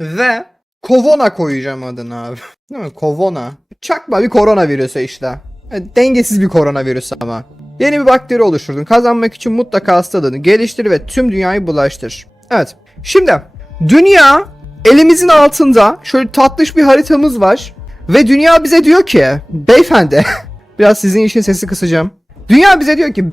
Ve Kovona koyacağım adını abi. Değil mi? Kovona. Çakma bir koronavirüsü işte. E, Dengesiz bir koronavirüs ama. Yeni bir bakteri oluşturdun. Kazanmak için mutlaka hastalığını geliştir ve tüm dünyayı bulaştır. Evet. Şimdi dünya elimizin altında şöyle tatlış bir haritamız var. Ve dünya bize diyor ki beyefendi biraz sizin için sesi kısacağım. Dünya bize diyor ki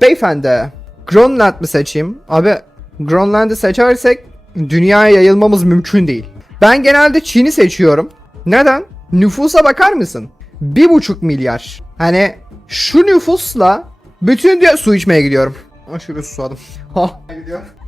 beyefendi Grönland mı seçeyim? Abi Grönland'ı seçersek dünyaya yayılmamız mümkün değil. Ben genelde Çin'i seçiyorum. Neden? Nüfusa bakar mısın? Bir buçuk milyar. Hani şu nüfusla bütün diye su içmeye gidiyorum. Aşırı susadım. Ha.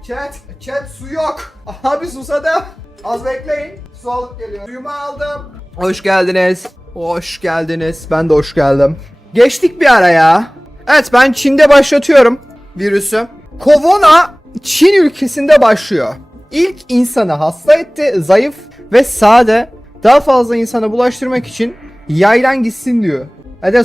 Chat, chat su yok. Abi susadım. Az bekleyin. Su alıp geliyorum. Suyumu aldım. Hoş geldiniz. Hoş geldiniz. Ben de hoş geldim. Geçtik bir ara ya. Evet ben Çin'de başlatıyorum virüsü. Kovona Çin ülkesinde başlıyor. İlk insanı hasta etti, zayıf ve sade. Daha fazla insana bulaştırmak için yaylan gitsin diyor. Hadi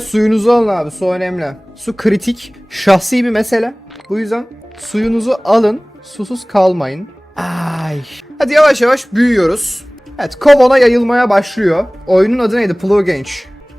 suyunuzu alın abi, su önemli. Su kritik, şahsi bir mesele. Bu yüzden suyunuzu alın, susuz kalmayın. Ay. Hadi yavaş yavaş büyüyoruz. Evet, Kovona yayılmaya başlıyor. Oyunun adı neydi? Plugench.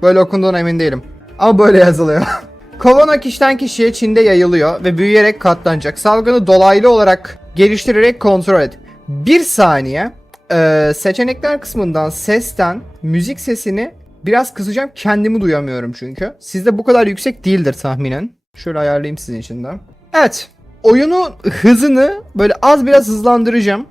Böyle okunduğuna emin değilim. Ama böyle yazılıyor. Kovana kişiden kişiye Çin'de yayılıyor ve büyüyerek katlanacak. Salgını dolaylı olarak geliştirerek kontrol et. Bir saniye. Ee, seçenekler kısmından sesten müzik sesini biraz kısacağım. Kendimi duyamıyorum çünkü. Sizde bu kadar yüksek değildir tahminen. Şöyle ayarlayayım sizin için de. Evet. Oyunun hızını böyle az biraz hızlandıracağım.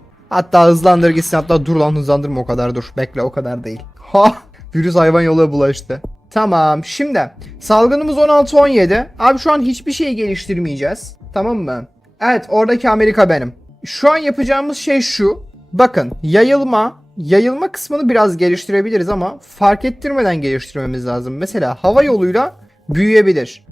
Hatta hızlandır gitsin hatta dur lan hızlandırma o kadar dur. Bekle o kadar değil. Ha virüs hayvan yoluna bulaştı. Tamam şimdi salgınımız 16-17. Abi şu an hiçbir şey geliştirmeyeceğiz. Tamam mı? Evet oradaki Amerika benim. Şu an yapacağımız şey şu. Bakın yayılma. Yayılma kısmını biraz geliştirebiliriz ama fark ettirmeden geliştirmemiz lazım. Mesela hava yoluyla büyüyebilir.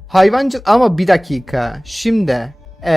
Hayvancı ama bir dakika. Şimdi ee,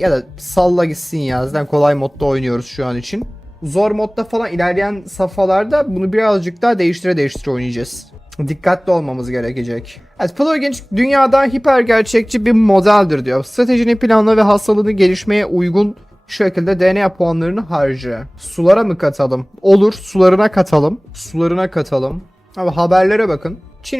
ya da salla gitsin ya. Zaten kolay modda oynuyoruz şu an için. Zor modda falan ilerleyen safhalarda bunu birazcık daha değiştire değiştire oynayacağız. Dikkatli olmamız gerekecek. Evet, plugin dünyada hiper gerçekçi bir modeldir diyor. Stratejini planla ve hastalığını gelişmeye uygun şekilde DNA puanlarını harca. Sulara mı katalım? Olur, sularına katalım. Sularına katalım. Ama haberlere bakın. Çin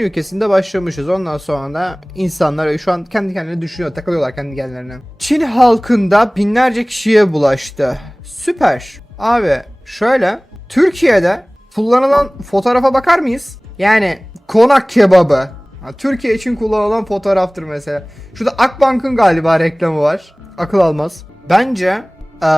ülkesinde başlamışız. Ondan sonra da insanlar şu an kendi kendine düşünüyor. Takılıyorlar kendi kendilerine. Çin halkında binlerce kişiye bulaştı. Süper. Abi şöyle. Türkiye'de kullanılan fotoğrafa bakar mıyız? Yani konak kebabı. Türkiye için kullanılan fotoğraftır mesela. Şurada Akbank'ın galiba reklamı var. Akıl almaz. Bence eee,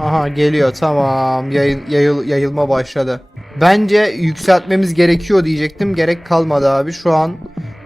aha geliyor tamam yayıl, yayıl, yayılma başladı. Bence yükseltmemiz gerekiyor diyecektim. Gerek kalmadı abi. Şu an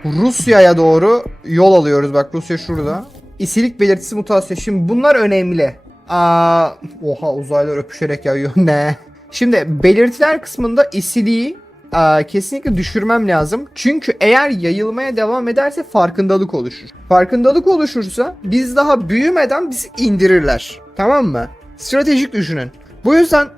Rusya'ya doğru yol alıyoruz. Bak Rusya şurada. İsilik belirtisi mutasyon. Şimdi bunlar önemli. Aa, oha uzaylılar öpüşerek yayıyor. Ne? Şimdi belirtiler kısmında isiliği aa, kesinlikle düşürmem lazım. Çünkü eğer yayılmaya devam ederse farkındalık oluşur. Farkındalık oluşursa biz daha büyümeden bizi indirirler. Tamam mı? Stratejik düşünün. Bu yüzden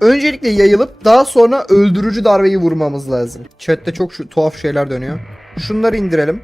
öncelikle yayılıp daha sonra öldürücü darbeyi vurmamız lazım. Chat'te çok şu tuhaf şeyler dönüyor. Şunları indirelim.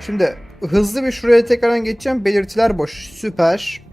Şimdi hızlı bir şuraya tekrardan geçeceğim. Belirtiler boş. Süper.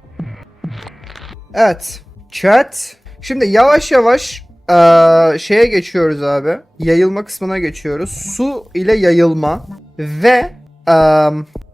Evet. Chat. Şimdi yavaş yavaş eee, şeye geçiyoruz abi. Yayılma kısmına geçiyoruz. Su ile yayılma ve eee,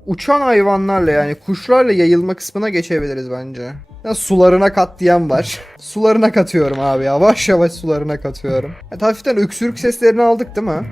uçan hayvanlarla yani kuşlarla yayılma kısmına geçebiliriz bence. Ya sularına kat diyen var. sularına katıyorum abi yavaş yavaş sularına katıyorum. Evet, hafiften öksürük seslerini aldık değil mi?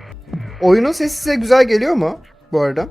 Oyunun sesi size güzel geliyor mu bu arada?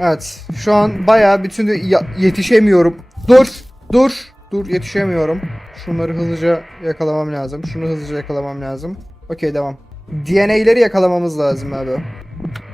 Evet şu an bayağı bütün yetişemiyorum. Dur dur dur yetişemiyorum. Şunları hızlıca yakalamam lazım. Şunu hızlıca yakalamam lazım. Okey devam. DNA'leri yakalamamız lazım abi.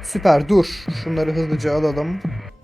Süper dur. Şunları hızlıca alalım.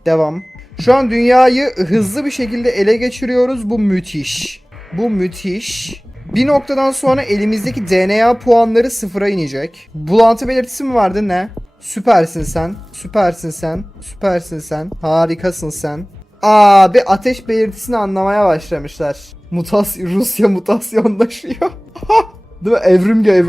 Devam. Şu an dünyayı hızlı bir şekilde ele geçiriyoruz. Bu müthiş. Bu müthiş. Bir noktadan sonra elimizdeki DNA puanları sıfıra inecek. Bulantı belirtisi mi vardı ne? Süpersin sen. Süpersin sen. Süpersin sen. Harikasın sen. Abi ateş belirtisini anlamaya başlamışlar. Mutas Rusya mutasyonlaşıyor. Değil mi? Evrim ev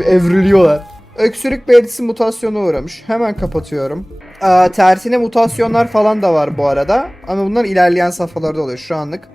evriliyorlar. Öksürük belirtisi mutasyona uğramış. Hemen kapatıyorum. Aa, tersine mutasyonlar falan da var bu arada. Ama bunlar ilerleyen safhalarda oluyor. Şu anlık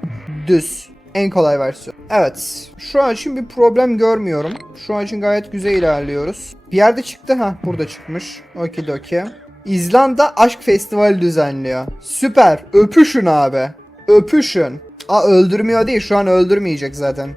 düz. En kolay versiyon. Evet. Şu an için bir problem görmüyorum. Şu an için gayet güzel ilerliyoruz. Bir yerde çıktı ha. Burada çıkmış. Okidoki. İzlanda Aşk Festivali düzenliyor. Süper. Öpüşün abi. Öpüşün. Aa öldürmüyor değil. Şu an öldürmeyecek zaten.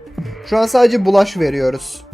Şu an sadece bulaş veriyoruz.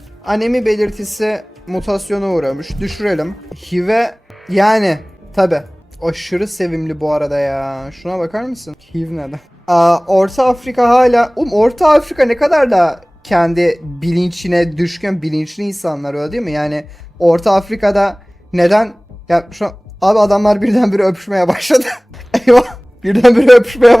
Anemi belirtisi mutasyona uğramış. Düşürelim. HIV yani tabi. Aşırı sevimli bu arada ya. Şuna bakar mısın? HIV neden? Aa, Orta Afrika hala... Oğlum Orta Afrika ne kadar da kendi bilinçine düşkün bilinçli insanlar öyle değil mi? Yani Orta Afrika'da neden... Ya şu an... Abi adamlar birdenbire öpüşmeye başladı. Eyvah. Birdenbire öpüşmeye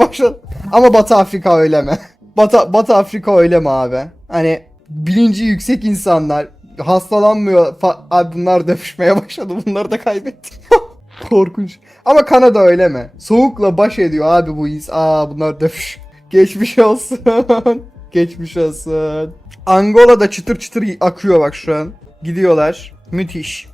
başladı. Ama Batı Afrika öyle mi? Batı, Batı Afrika öyle mi abi? Hani bilinci yüksek insanlar hastalanmıyor. Fa- abi bunlar da öpüşmeye başladı. Bunları da kaybettik. Korkunç. Ama Kanada öyle mi? Soğukla baş ediyor abi bu ins. Aa bunlar dövüş. Geçmiş olsun. Geçmiş olsun. Angola'da çıtır çıtır akıyor bak şu an. Gidiyorlar. Müthiş,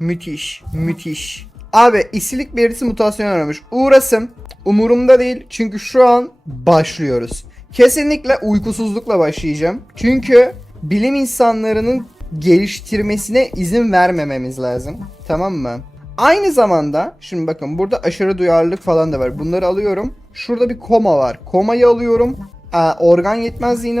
müthiş, müthiş. Abi isilik belirtisi mutasyon aramış. Uğrasım. Umurumda değil. Çünkü şu an başlıyoruz. Kesinlikle uykusuzlukla başlayacağım. Çünkü bilim insanlarının geliştirmesine izin vermememiz lazım. Tamam mı? Aynı zamanda şimdi bakın burada aşırı duyarlılık falan da var. Bunları alıyorum. Şurada bir koma var. Komayı alıyorum. Aa, organ yetmezliğini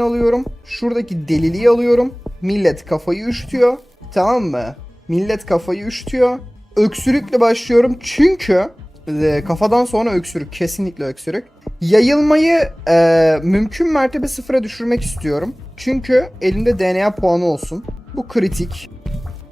alıyorum. Şuradaki deliliği alıyorum. Millet kafayı üşütüyor. Tamam mı? Millet kafayı üşütüyor. Öksürükle başlıyorum çünkü e, kafadan sonra öksürük. Kesinlikle öksürük. Yayılmayı e, mümkün mertebe sıfıra düşürmek istiyorum. Çünkü elimde DNA puanı olsun. Bu kritik.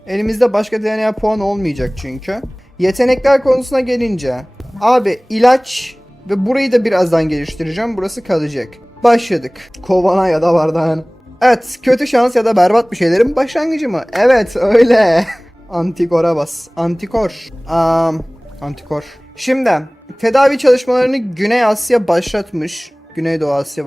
Elimizde başka DNA puan olmayacak çünkü. Yetenekler konusuna gelince. Abi ilaç ve burayı da birazdan geliştireceğim. Burası kalacak. Başladık. Kovana ya da bardağın. Evet kötü şans ya da berbat bir şeylerin başlangıcı mı? Evet öyle. Antikora bas. Antikor. Um, antikor. Şimdi tedavi çalışmalarını Güney Asya başlatmış. Güneydoğu Asya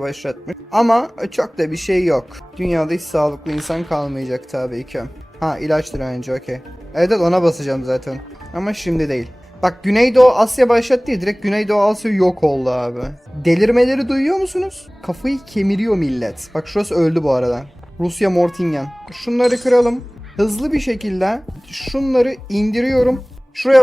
başlatmış. Ama çok da bir şey yok. Dünyada hiç sağlıklı insan kalmayacak tabii ki. Ha ilaç direnci okey. Evet ona basacağım zaten. Ama şimdi değil. Bak Güneydoğu Asya başlattı ya direkt Güneydoğu Asya yok oldu abi. Delirmeleri duyuyor musunuz? Kafayı kemiriyor millet. Bak şurası öldü bu arada. Rusya Mortingen. Şunları kıralım. Hızlı bir şekilde şunları indiriyorum. Şuraya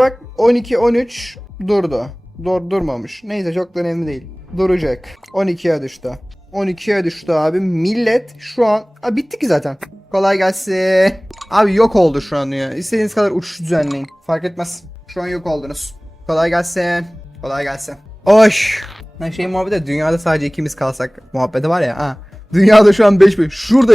bak 12 13 durdu. Dur durmamış. Neyse çok da önemli değil. Duracak. 12'ye düştü. 12'ye düştü abi. Millet şu an Aa, bitti ki zaten. Kolay gelsin. Abi yok oldu şu an ya. İstediğiniz kadar uçuş düzenleyin. Fark etmez. Şu an yok oldunuz. Kolay gelsin. Kolay gelsin. Oş. Ben şey muhabbete dünyada sadece ikimiz kalsak muhabbeti var ya. Ha. Dünyada şu an 5 5. Şurada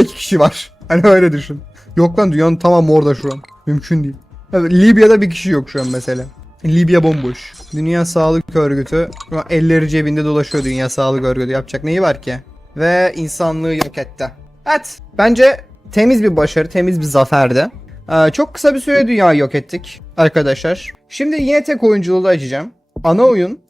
2 kişi var. Hani öyle düşün. Yok lan dünyanın tamamı orada şu an. Mümkün değil. Evet, Libya'da bir kişi yok şu an mesela. Libya bomboş. Dünya Sağlık Örgütü şu an elleri cebinde dolaşıyor Dünya Sağlık Örgütü. Yapacak neyi var ki? Ve insanlığı yok etti. Evet. Bence temiz bir başarı, temiz bir zaferdi. Ee, çok kısa bir süre dünyayı yok ettik arkadaşlar. Şimdi yine tek oyunculuğu açacağım. Ana oyun,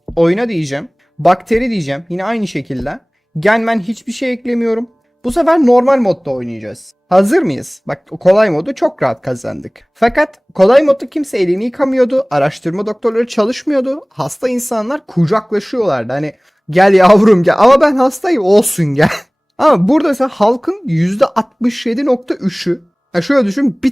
oyuna diyeceğim. Bakteri diyeceğim. Yine aynı şekilde. Genmen hiçbir şey eklemiyorum. Bu sefer normal modda oynayacağız. Hazır mıyız? Bak kolay modu çok rahat kazandık. Fakat kolay modda kimse elini yıkamıyordu. Araştırma doktorları çalışmıyordu. Hasta insanlar kucaklaşıyorlardı. Hani gel yavrum gel. Ama ben hastayım olsun gel. Ama burada ise halkın %67.3'ü ya şöyle düşün bir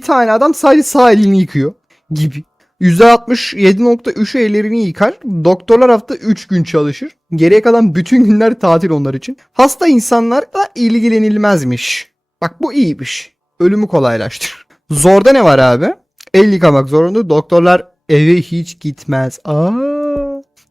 tane adam sadece sağ elini yıkıyor gibi. %67.3'ü ellerini yıkar. Doktorlar hafta 3 gün çalışır. Geriye kalan bütün günler tatil onlar için. Hasta insanlarla ilgilenilmezmiş. Bak bu iyiymiş. Ölümü kolaylaştırır. Zorda ne var abi? El yıkamak zorunda. Doktorlar eve hiç gitmez. Aa.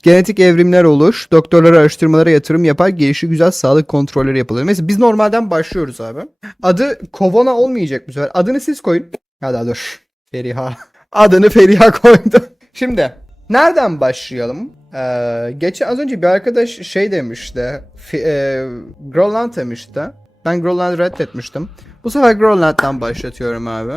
Genetik evrimler olur. Doktorlar araştırmalara yatırım yapar. Gelişi güzel sağlık kontrolleri yapılır. Mesela biz normalden başlıyoruz abi. Adı Kovana olmayacak bu sefer. Adını siz koyun. Hadi dur. Feriha. Adını Feriha koydu. Şimdi nereden başlayalım? Ee, geçen az önce bir arkadaş şey demişti. Fi, e, Grönland demişti. Ben Grönland reddetmiştim. Bu sefer Grönland'dan başlatıyorum abi.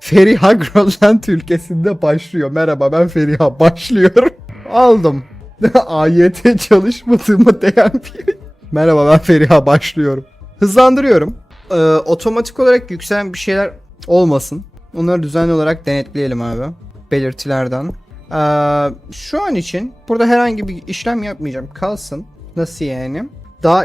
Feriha Grönland ülkesinde başlıyor. Merhaba ben Feriha başlıyorum. Aldım. AYT çalışmadığıma değen bir... Merhaba ben Feriha başlıyorum. Hızlandırıyorum. Ee, otomatik olarak yükselen bir şeyler olmasın. Onları düzenli olarak denetleyelim abi. Belirtilerden. Ee, şu an için burada herhangi bir işlem yapmayacağım. Kalsın. Nasıl yani? daha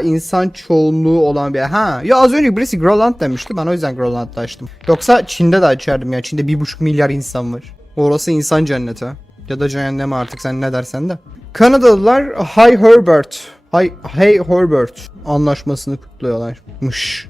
insan çoğunluğu olan bir Ha ya az önce birisi Grönland demişti. Ben o yüzden Grönland'da açtım. Yoksa Çin'de de açardım ya. Çin'de 1,5 milyar insan var. Orası insan cenneti. Ya da cehennemi artık sen ne dersen de. Kanadalılar Hi Herbert. Hi, hey Herbert anlaşmasını kutluyorlarmış.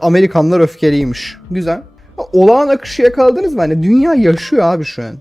Amerikanlar öfkeliymiş. Güzel. Olağan akışı yakaladınız mı? Hani dünya yaşıyor abi şu an.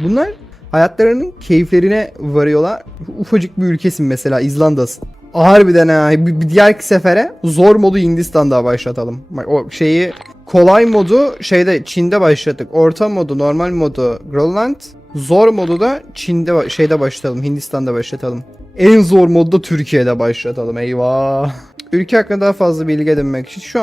Bunlar hayatlarının keyiflerine varıyorlar. Ufacık bir ülkesin mesela İzlanda'sın. Harbiden ha. Bir, diğer sefere zor modu Hindistan'da başlatalım. Bak o şeyi kolay modu şeyde Çin'de başlattık. Orta modu normal modu Grönland. Zor modu da Çin'de şeyde başlatalım. Hindistan'da başlatalım. En zor modu da Türkiye'de başlatalım. Eyvah. Ülke hakkında daha fazla bilgi edinmek için şu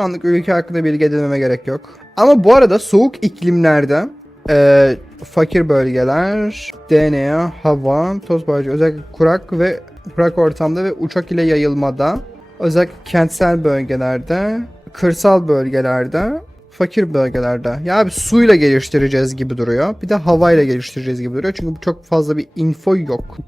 anlık ülke hakkında bilgi edinmeme gerek yok. Ama bu arada soğuk iklimlerde e, fakir bölgeler, DNA, hava, toz bağcı özellikle kurak ve kurak ortamda ve uçak ile yayılmada, özellikle kentsel bölgelerde, kırsal bölgelerde, fakir bölgelerde. Ya abi suyla geliştireceğiz gibi duruyor. Bir de havayla geliştireceğiz gibi duruyor. Çünkü çok fazla bir info yok.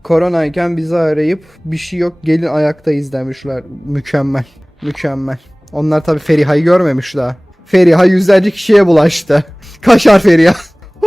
Koronayken bizi arayıp bir şey yok gelin ayaktayız demişler. Mükemmel. Mükemmel. Onlar tabii Feriha'yı görmemiş daha. Feriha yüzlerce kişiye bulaştı. Kaşar Feriha.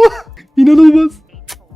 İnanılmaz.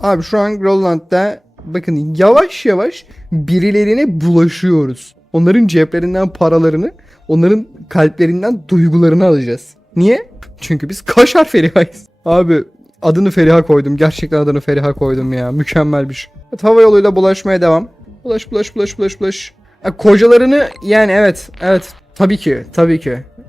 Abi şu an Grönland'da bakın yavaş yavaş birilerine bulaşıyoruz. Onların ceplerinden paralarını, onların kalplerinden duygularını alacağız. Niye? Çünkü biz Kaşar Feriha'yız. Abi adını Feriha koydum. Gerçekten adını Feriha koydum ya. Mükemmel bir şey. Hava yoluyla bulaşmaya devam. Bulaş bulaş bulaş bulaş bulaş. Ya, kocalarını yani evet evet tabii ki tabii ki.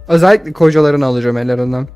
Özellikle kocalarını alacağım ellerinden.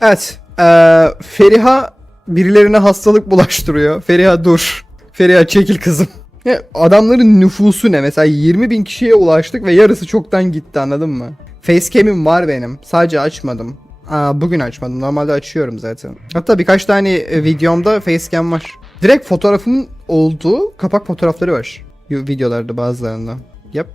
Evet. eee, Feriha birilerine hastalık bulaştırıyor. Feriha dur. Feriha çekil kızım. Ya, adamların nüfusu ne? Mesela 20 bin kişiye ulaştık ve yarısı çoktan gitti anladın mı? Facecam'im var benim. Sadece açmadım. Aa, bugün açmadım. Normalde açıyorum zaten. Hatta birkaç tane e, videomda facecam var. Direkt fotoğrafımın olduğu kapak fotoğrafları var. Videolarda bazılarında. Yap.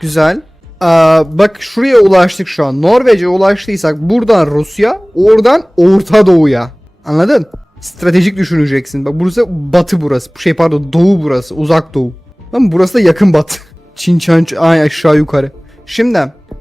Güzel. Aa, bak şuraya ulaştık şu an. Norveç'e ulaştıysak buradan Rusya, oradan Orta Doğu'ya. Anladın? Stratejik düşüneceksin. Bak burası batı burası. Şey pardon doğu burası. Uzak doğu. Lan burası da yakın batı. Çin çan ay aşağı yukarı. Şimdi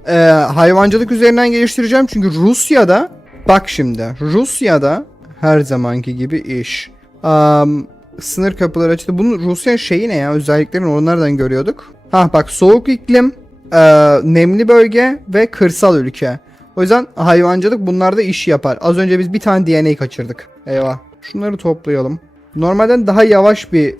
e, hayvancılık üzerinden geliştireceğim çünkü Rusya'da bak şimdi Rusya'da her zamanki gibi iş. Am, sınır kapıları açtı. Bunun Rusya şeyi ne ya? Özelliklerini onlardan görüyorduk. Ha bak soğuk iklim, e, nemli bölge ve kırsal ülke. O yüzden hayvancılık bunlarda iş yapar. Az önce biz bir tane DNA kaçırdık. Eyvah. Şunları toplayalım. Normalden daha yavaş bir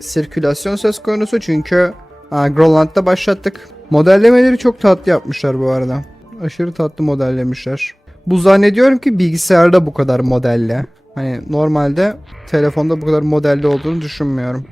sirkülasyon söz konusu çünkü Grönland'da başlattık. Modellemeleri çok tatlı yapmışlar bu arada. Aşırı tatlı modellemişler. Bu zannediyorum ki bilgisayarda bu kadar modelle. Hani normalde telefonda bu kadar modelde olduğunu düşünmüyorum.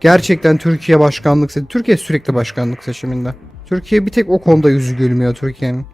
Gerçekten Türkiye başkanlık seçimi. Türkiye sürekli başkanlık seçiminde. Türkiye bir tek o konuda yüzü gülmüyor Türkiye'nin.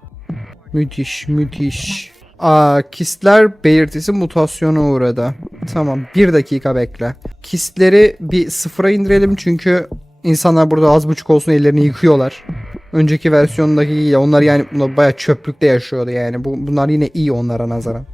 Müthiş, müthiş. Aa, kistler belirtisi mutasyona uğradı. Tamam, bir dakika bekle. Kistleri bir sıfıra indirelim çünkü insanlar burada az buçuk olsun ellerini yıkıyorlar. Önceki versiyondaki gibi onlar yani bayağı çöplükte yaşıyordu yani. Bu, bunlar yine iyi onlara nazaran.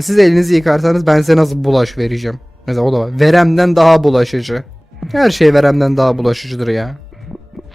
Siz elinizi yıkarsanız ben size nasıl bulaş vereceğim? Mesela o da var. Veremden daha bulaşıcı. Her şey veremden daha bulaşıcıdır ya.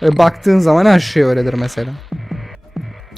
Böyle baktığın zaman her şey öyledir mesela.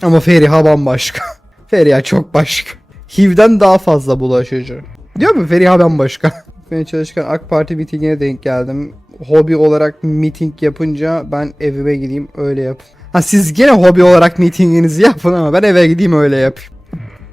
Ama Feriha bambaşka. Feriha çok başka. HIV'den daha fazla bulaşıcı. Diyor mu Feriha bambaşka. Ben çalışırken AK Parti mitingine denk geldim. Hobi olarak miting yapınca ben evime gideyim öyle yap. Ha siz gene hobi olarak mitinginizi yapın ama ben eve gideyim öyle.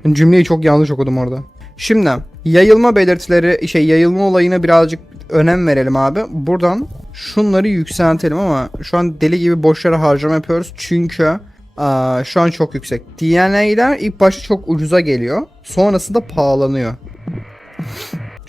Ben Cümleyi çok yanlış okudum orada. Şimdi yayılma belirtileri şey yayılma olayına birazcık önem verelim abi. Buradan şunları yükseltelim ama şu an deli gibi boş yere harcama yapıyoruz. Çünkü aa, şu an çok yüksek. DNA'ler ilk başta çok ucuza geliyor. Sonrasında pahalanıyor.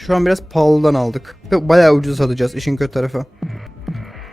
Şu an biraz pahalıdan aldık. Ve bayağı ucuz satacağız işin kötü tarafı.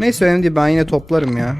Neyse önemli değil ben yine toplarım ya.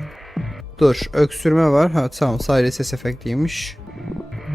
Dur öksürme var. Ha tamam sadece ses efektiymiş.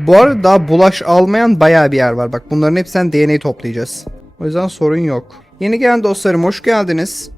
Bu arada daha bulaş almayan bayağı bir yer var. Bak bunların hepsinden DNA toplayacağız. O yüzden sorun yok. Yeni gelen dostlarım hoş geldiniz.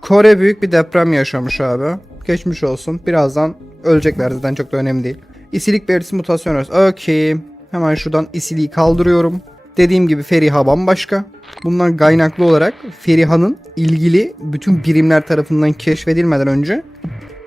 Kore büyük bir deprem yaşamış abi. Geçmiş olsun. Birazdan ölecekler zaten çok da önemli değil. İsilik belirtisi mutasyon arası. Okey. Hemen şuradan isiliği kaldırıyorum. Dediğim gibi Feriha bambaşka. Bundan kaynaklı olarak Feriha'nın ilgili bütün birimler tarafından keşfedilmeden önce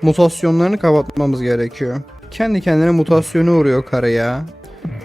mutasyonlarını kapatmamız gerekiyor. Kendi kendine mutasyona uğruyor kara ya.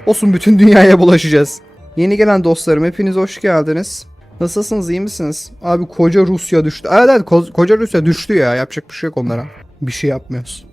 Olsun bütün dünyaya bulaşacağız. Yeni gelen dostlarım hepiniz hoş geldiniz. Nasılsınız iyi misiniz? Abi koca Rusya düştü. Evet evet ko- koca Rusya düştü ya yapacak bir şey yok onlara. Bir şey yapmıyoruz.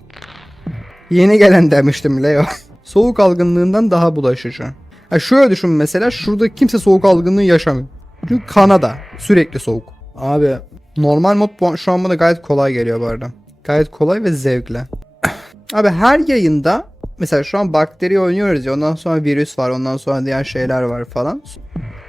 Yeni gelen demiştim Leo. soğuk algınlığından daha bulaşıcı. Ha şöyle düşün mesela şurada kimse soğuk algınlığı yaşamıyor. Çünkü Kanada sürekli soğuk. Abi normal mod şu an bana gayet kolay geliyor bu arada. Gayet kolay ve zevkli. Abi her yayında mesela şu an bakteri oynuyoruz ya ondan sonra virüs var ondan sonra diğer şeyler var falan.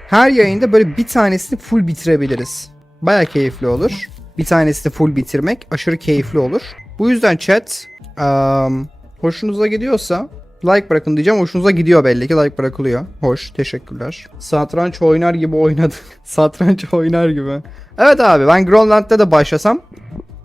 Her yayında böyle bir tanesini full bitirebiliriz. Baya keyifli olur. Bir tanesini full bitirmek aşırı keyifli olur. Bu yüzden chat um, hoşunuza gidiyorsa like bırakın diyeceğim. Hoşunuza gidiyor belli ki like bırakılıyor. Hoş teşekkürler. Satranç oynar gibi oynadık. Satranç oynar gibi. Evet abi ben Grönland'da da başlasam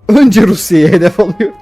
önce Rusya'yı hedef alıyor.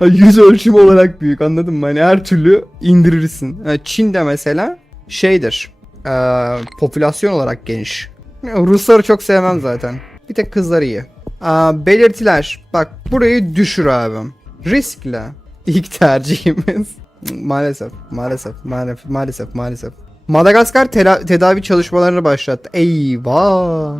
Yüz ölçümü olarak büyük anladın mı? Hani her türlü indirirsin. Ha, Çin'de mesela şeydir. eee, popülasyon olarak geniş. Rusları çok sevmem zaten. Bir tek kızları iyi. Aa, belirtiler. Bak burayı düşür abim. Riskle. İlk tercihimiz. Maalesef, maalesef, maalesef, maalesef, maalesef. Madagaskar tedavi çalışmalarını başlattı. Eyvah.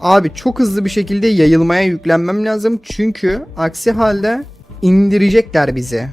Abi çok hızlı bir şekilde yayılmaya yüklenmem lazım. Çünkü aksi halde indirecekler bizi.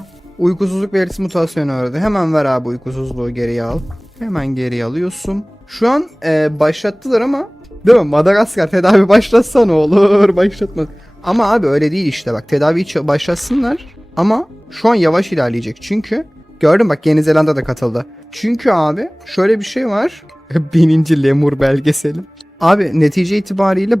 Uykusuzluk belirtisi mutasyonu öğrendi. Hemen ver abi uykusuzluğu geriye al. Hemen geriye alıyorsun. Şu an e, başlattılar ama değil mi? Madagaskar tedavi başlatsa ne olur? Başlatma. Ama abi öyle değil işte bak. Tedaviyi başlatsınlar ama şu an yavaş ilerleyecek. Çünkü gördün bak Yeni Zelanda da katıldı. Çünkü abi şöyle bir şey var. Bininci lemur belgeseli. Abi netice itibariyle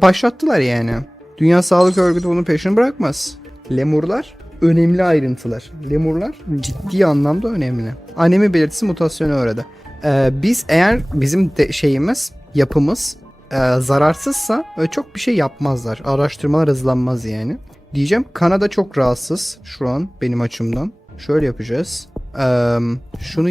başlattılar yani. Dünya Sağlık Örgütü bunun peşini bırakmaz. Lemurlar önemli ayrıntılar. Lemurlar ciddi anlamda önemli. Anemi belirtisi mutasyonu öğredi. Ee, biz eğer bizim de şeyimiz, yapımız e, zararsızsa öyle çok bir şey yapmazlar. Araştırmalar hızlanmaz yani. Diyeceğim Kanada çok rahatsız şu an benim açımdan. Şöyle yapacağız. Ee, şunu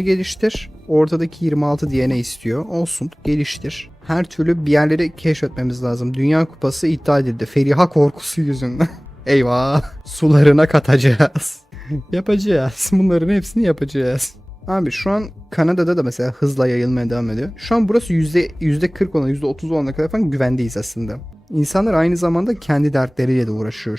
geliştir. Ortadaki 26 DNA istiyor. Olsun geliştir. Her türlü bir yerleri keşfetmemiz lazım. Dünya Kupası iptal edildi. Feriha korkusu yüzünden. Eyvah. Sularına katacağız. yapacağız. Bunların hepsini yapacağız. Abi şu an Kanada'da da mesela hızla yayılmaya devam ediyor. Şu an burası yüzde, yüzde 40 ona, yüzde 30 olana kadar falan güvendeyiz aslında. İnsanlar aynı zamanda kendi dertleriyle de uğraşıyor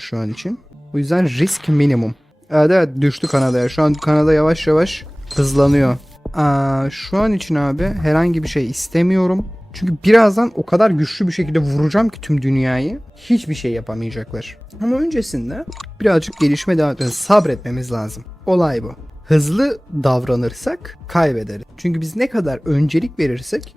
şu an için. O yüzden risk minimum. Evet evet düştü Kanada'ya. Şu an Kanada yavaş yavaş hızlanıyor. Aa, şu an için abi herhangi bir şey istemiyorum. Çünkü birazdan o kadar güçlü bir şekilde vuracağım ki tüm dünyayı. Hiçbir şey yapamayacaklar. Ama öncesinde birazcık gelişme devam etmemiz, sabretmemiz lazım. Olay bu. Hızlı davranırsak kaybederiz. Çünkü biz ne kadar öncelik verirsek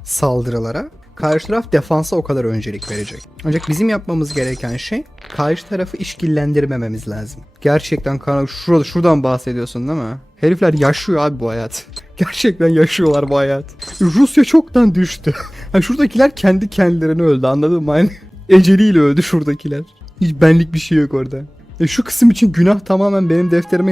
saldırılara karşı taraf defansa o kadar öncelik verecek. Ancak bizim yapmamız gereken şey karşı tarafı işkillendirmememiz lazım. Gerçekten kana şurada şuradan bahsediyorsun değil mi? Herifler yaşıyor abi bu hayat. Gerçekten yaşıyorlar bu hayat. Rusya çoktan düştü. Ha şuradakiler kendi kendilerine öldü anladın mı? Hani eceliyle öldü şuradakiler. Hiç benlik bir şey yok orada. E şu kısım için günah tamamen benim defterime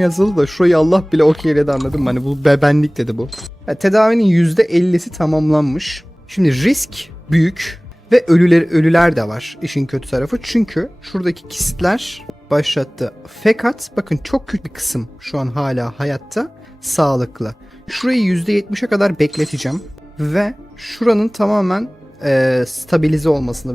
yazılı da şurayı Allah bile okeyledi anladın mı? Hani bu be- benlik dedi bu. Ya, tedavinin %50'si tamamlanmış. Şimdi risk büyük ve ölüler ölüler de var işin kötü tarafı. Çünkü şuradaki kistler başlattı. Fakat bakın çok küçük bir kısım şu an hala hayatta sağlıklı. Şurayı %70'e kadar bekleteceğim ve şuranın tamamen e, stabilize olmasını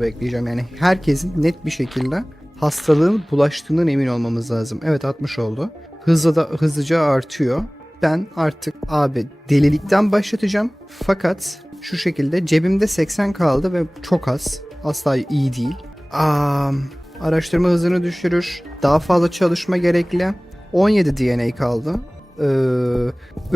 bekleyeceğim. Yani herkesin net bir şekilde hastalığın bulaştığından emin olmamız lazım. Evet 60 oldu. Hızlı da hızlıca artıyor. Ben artık abi delilikten başlatacağım. Fakat şu şekilde cebimde 80 kaldı ve çok az. Asla iyi değil. Aa, araştırma hızını düşürür. Daha fazla çalışma gerekli. 17 DNA kaldı. Ee,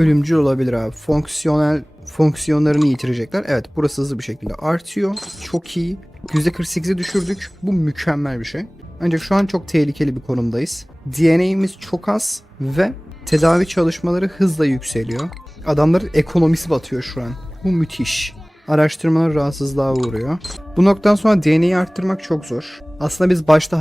ölümcül olabilir abi. Fonksiyonel fonksiyonlarını yitirecekler. Evet burası hızlı bir şekilde artıyor. Çok iyi. %48'i düşürdük. Bu mükemmel bir şey. Ancak şu an çok tehlikeli bir konumdayız. DNA'miz çok az ve tedavi çalışmaları hızla yükseliyor. Adamların ekonomisi batıyor şu an. Bu müthiş. Araştırmalar rahatsızlığa uğruyor. Bu noktadan sonra DNA'yı arttırmak çok zor. Aslında biz başta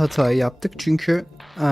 hatayı yaptık çünkü eee,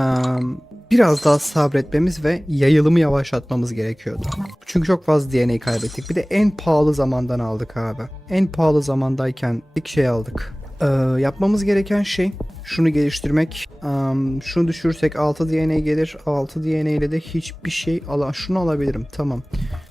biraz daha sabretmemiz ve yayılımı yavaşlatmamız gerekiyordu. Çünkü çok fazla DNA kaybettik. Bir de en pahalı zamandan aldık abi. En pahalı zamandayken ilk şey aldık. Eee, yapmamız gereken şey Şunu geliştirmek. Am, şunu düşürürsek 6 DNA gelir. 6 DNA ile de hiçbir şey ala şunu alabilirim. Tamam.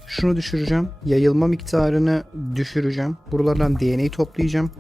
Şunu düşüreceğim. Yayılma miktarını düşüreceğim. Buralardan DNA toplayacağım.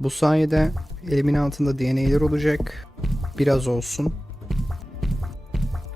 Bu sayede elimin altında DNA'ler olacak. Biraz olsun.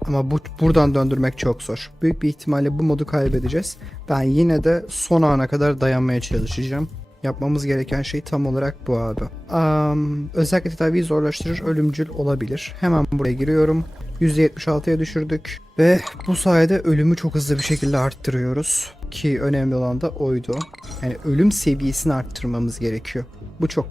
Ama bu buradan döndürmek çok zor. Büyük bir ihtimalle bu modu kaybedeceğiz. Ben yine de son ana kadar dayanmaya çalışacağım. Yapmamız gereken şey tam olarak bu abi. Am, özellikle tedaviyi zorlaştırır, ölümcül olabilir. Hemen buraya giriyorum. %76'ya düşürdük. Ve bu sayede ölümü çok hızlı bir şekilde arttırıyoruz. Ki önemli olan da oydu. Yani ölüm seviyesini arttırmamız gerekiyor. Bu çok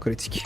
kritik.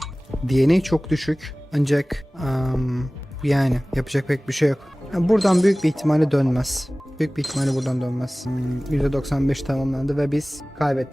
DNA çok düşük. Ancak am, yani yapacak pek bir şey yok. Yani buradan büyük bir ihtimalle dönmez. Büyük bir ihtimalle buradan dönmez. Hmm, %95 tamamlandı ve biz kaybettik.